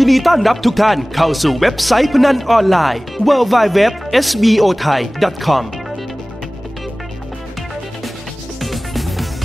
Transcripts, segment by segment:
ยินดีต้อนรับทุกท่านเข้าสู่เว็บไซต์พนันออนไลน์ www.sbothai.com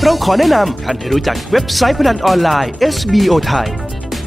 เราขอแนะนำท่านให้รู้จักเว็บไซต์พนันออนไลน์ SBO ไทย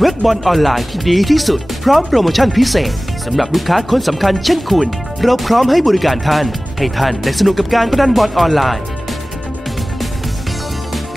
เว็บบอลออนไลน์ที่ดีที่สุด พร้อมโปรโมชั่นพิเศษสำหรับลูกค้าคนสำคัญเช่นคุณ เราพร้อมให้บริการท่าน ให้ท่านได้สนุกกับการพนันบอลออนไลน์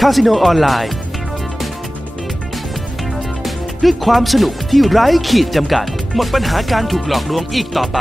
คาสิโนออนไลน์ ด้วยความสนุกที่ไร้ขีดจำกัด หมดปัญหาการถูกหลอกลวงอีกต่อไป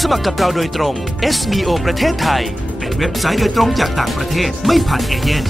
สมัครกับเราโดยตรง SBO ประเทศไทย เป็นเว็บไซต์โดยตรงจากต่างประเทศไม่ผ่านเอเย่น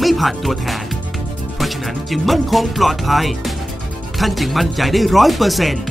ไม่ผ่านตัวแทน เพราะฉะนั้นจึงมั่นคงปลอดภัย ท่านจึงมั่นใจได้ร้อยเปอร์เซ็นต์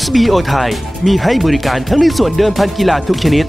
SBO ไทยมีให้บริการทั้งในส่วนเดิมพันกีฬาทุกชนิด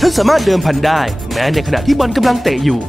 ท่านสามารถเดิมพันได้ แม้ในขณะที่บอลกำลังเตะอยู่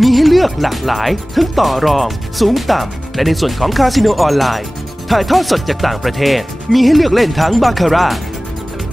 มีให้เลือกหลากหลาย ทั้งต่อรอง สูงต่ำ และในส่วนของคาสิโนออนไลน์ ถ่ายทอดสดจากต่างประเทศ มีให้เลือกเล่นทั้งบาคาร่า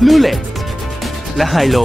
ลูเล็ตและไฮโล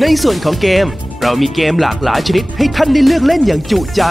ในส่วนของเกม เรามีเกมหลากหลายชนิดให้ท่านได้เลือกเล่นอย่างจุใจ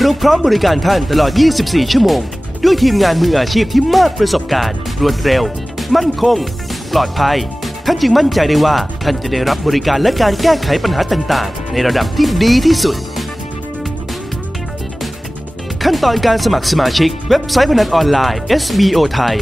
เราพร้อมบริการท่านตลอด 24 ชั่วโมง ด้วยทีมงานมืออาชีพที่มากประสบการณ์ รวดเร็ว มั่นคง ปลอดภัย ท่านจึงมั่นใจได้ว่า ท่านจะได้รับบริการและการแก้ไขปัญหาต่างๆ ในระดับที่ดีที่สุด ขั้นตอนการสมัครสมาชิก เว็บไซต์พนันออนไลน์ SBO ไทย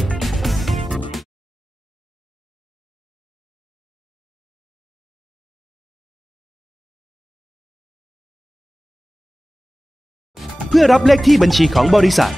เพื่อรับเลขที่บัญชีของบริษัท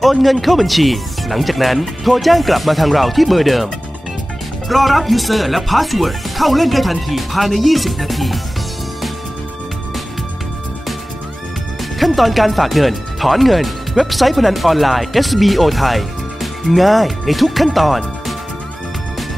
โอนเงินเข้าบัญชี หลังจากนั้นโทรแจ้งกลับมาทางเราที่เบอร์เดิม รอรับ User และ Password เข้าเล่นได้ทันทีภายใน 20 นาที ขั้นตอนการฝากเงิน ถอนเงิน เว็บไซต์พนันออนไลน์ SBO ไทย ง่ายในทุกขั้นตอน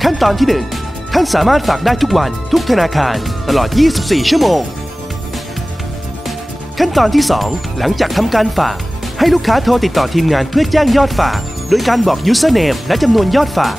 ขั้นตอนที่ 1 ท่านสามารถฝากได้ทุกวันทุกธนาคารตลอด 24 ชั่วโมง ขั้นตอนที่ 2 หลังจากทำการฝาก ให้ลูกค้าโทรติดต่อทีมงานเพื่อแจ้งยอดฝาก โดยการบอก username และจำนวนยอดฝาก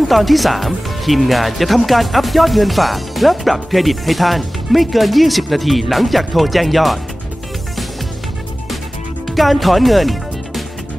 ขั้นตอนที่ 3 ทีมงานจะทำการอัพยอดเงินฝาก และปรับเครดิตให้ท่าน ไม่เกิน 20 นาทีหลังจากโทรแจ้งยอด การถอนเงิน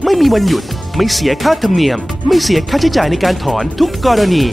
ไม่มีวันหยุด ไม่เสียค่าธรรมเนียม ไม่เสียค่าใช้จ่ายในการถอนทุกกรณี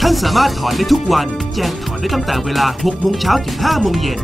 ท่านสามารถถอนได้ทุกวัน แจ้งถอนได้ตั้งแต่เวลา 6 โมงเช้าถึง 5 โมงเย็น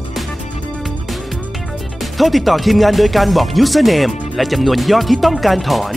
โทรติดต่อทีมงานโดยการบอก username และจำนวนยอดที่ต้องการถอน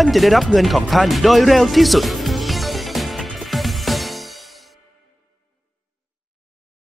ท่านจะได้รับเงินของท่านโดยเร็วที่สุด